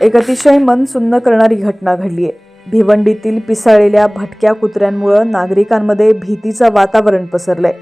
एक अतिशय मन सुन्न करणारी घटना घडली आहे. भिवंडीतील पिसाळलेल्या भटक्या कुत्र्यांमुळं नागरिकांमध्ये भीतीचं वातावरण पसरलंय.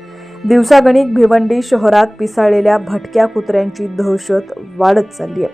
दिवसागणिक भिवंडी शहरात पिसाळलेल्या भटक्या कुत्र्यांची दहशत वाढत चालली आहे.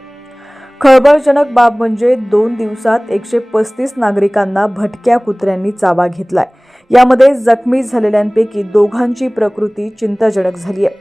खळबळजनक बाब म्हणजे दोन दिवसात एकशे पस्तीस नागरिकांना भटक्या कुत्र्यांनी चावा घेतलाय. यामध्ये जखमी झालेल्यांपैकी दोघांची प्रकृती चिंताजनक झाली आहे.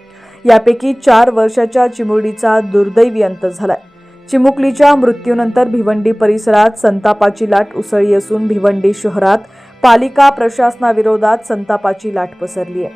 यापैकी चार वर्षाच्या चिमुरडीचा दुर्दैवी अंत झालाय. चिमुकलीच्या मृत्यूनंतर भिवंडी परिसरात संतापाची लाट उसळली असून भिवंडी शहरात पालिका प्रशासनाविरोधात संतापाची लाट पसरली आहे.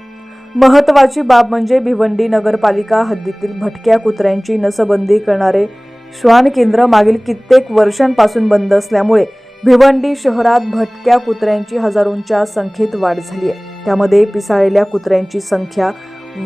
महत्वाची बाब म्हणजे भिवंडी नगरपालिका हद्दीतील भटक्या कुत्र्यांची नसबंदी करणारे श्वान केंद्र मागील कित्येक वर्षांपासून बंद असल्यामुळे भिवंडी शहरात भटक्या कुत्र्यांची हजारोंच्या संख्येत वाढ झाली आहे. त्यामध्ये पिसाळलेल्या कुत्र्यांची संख्या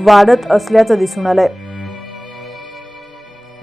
वाढत असल्याचं दिसून आलंय.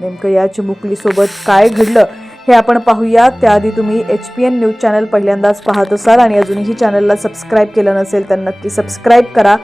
नेमकं या चिमुकलीसोबत काय घडलं हे आपण पाहूया. त्याआधी तुम्ही H P N news channel पहिल्यांदाच पाहत असाल आणि अजूनही चॅनलला सबस्क्राईब केलं नसेल तर नक्की सबस्क्राईब करा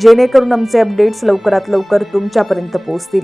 जेणेकरून आमचे अपडेट्स लवकरात लवकर तुमच्यापर्यंत पोहोचतील.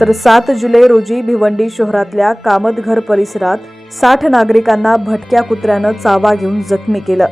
तर सात जुलै रोजी भिवंडी शहरातल्या कामतघर परिसरात साठ नागरिकांना भटक्या कुत्र्यानं चावा घेऊन जखमी केलं.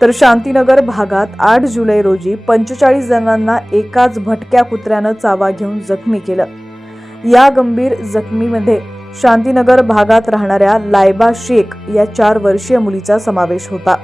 तर शांतीनगर भागात आठ जुलै रोजी पंचेचाळीस जणांना एकाच भटक्या कुत्र्यानं चावा घेऊन जखमी केलं. या गंभीर जखमीमध्ये शांतीनगर भागात राहणाऱ्या लायबा शेख या चार वर्षीय मुलीचा समावेश होता.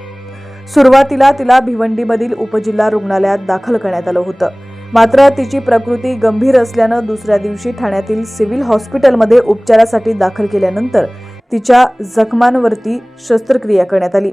सुरुवातीला तिला भिवंडीमधील उपजिल्हा रुग्णालयात दाखल करण्यात आलं होतं. मात्र तिची प्रकृती गंभीर असल्यानं दुसऱ्या दिवशी ठाण्यातील सिव्हिल हॉस्पिटलमध्ये उपचारासाठी दाखल केल्यानंतर तिच्या जखमांवरती शस्त्रक्रिया करण्यात आली.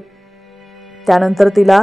त्यानंतर तिला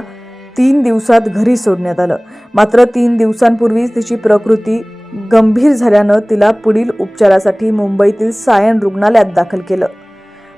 तीन दिवसात घरी सोडण्यात आलं. मात्र तीन दिवसांपूर्वीच तिची प्रकृती गंभीर झाल्यानं तिला पुढील उपचारासाठी मुंबईतील सायन रुग्णालयात दाखल केलं.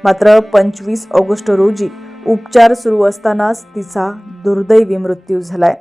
मात्र पंचवीस ऑगस्ट रोजी उपचार सुरू असतानाच तिचा दुर्दैवी मृत्यू झालाय.